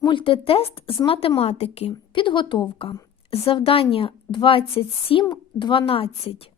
Мультитест з математики. Підготовка. Завдання 27.12.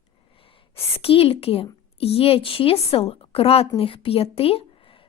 Скільки є чисел кратних 5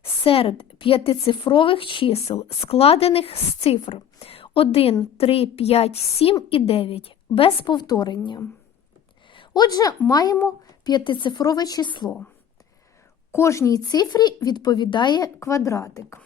серед п'ятицифрових чисел, складених з цифр 1, 3, 5, 7 і 9 без повторення. Отже, маємо п'ятицифрове число. Кожній цифрі відповідає квадратик.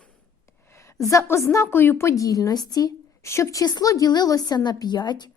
За ознакою подільності, щоб число ділилося на 5,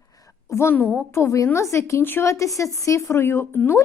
воно повинно закінчуватися цифрою 0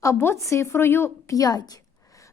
або цифрою 5.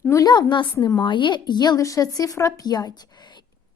Нуля в нас немає, є лише цифра 5.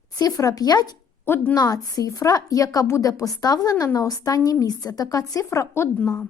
Цифра 5 одна цифра, яка буде поставлена на останнє місце. Така цифра одна.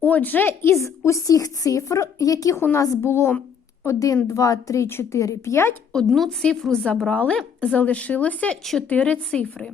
Отже, із усіх цифр, яких у нас було 1, 2, 3, 4, 5, одну цифру забрали, залишилося 4 цифри.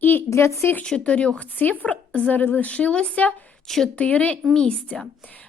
І для цих чотирьох цифр залишилося 4 місця.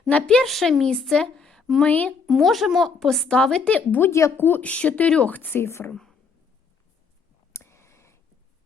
На перше місце ми можемо поставити будь-яку з чотирьох цифр.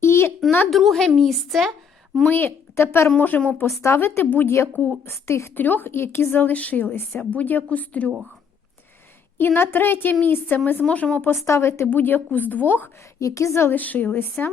І на друге місце ми тепер можемо поставити будь-яку з тих трьох, які залишилися, будь-яку з трьох. І на третє місце ми зможемо поставити будь-яку з двох, які залишилися.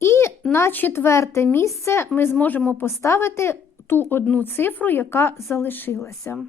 І на четверте місце ми зможемо поставити ту одну цифру, яка залишилася.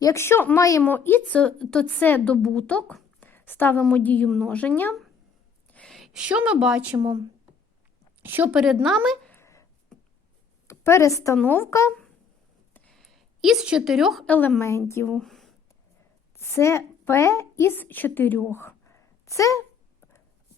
Якщо маємо і то це добуток, ставимо дію множення. Що ми бачимо? Що перед нами перестановка із чотирьох елементів. Це P із чотирьох. Це,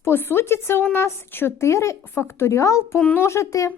по суті, це у нас 4 факторіал помножити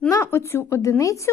на оцю одиницю,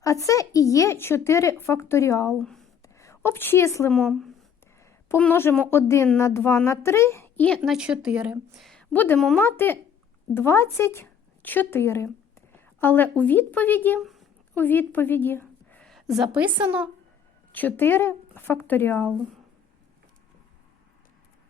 а це і є 4 факторіал. Обчислимо, помножимо 1 на 2 на 3 і на 4. Будемо мати 24. Але у відповіді, у відповіді записано 4 факторіалу.